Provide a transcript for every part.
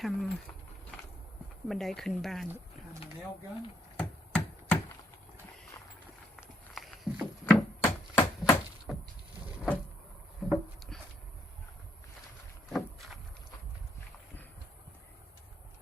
ทำบันไดขึ้นบ้าน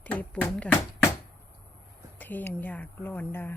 เทปูนกันเทอย่างอยากร้อนดา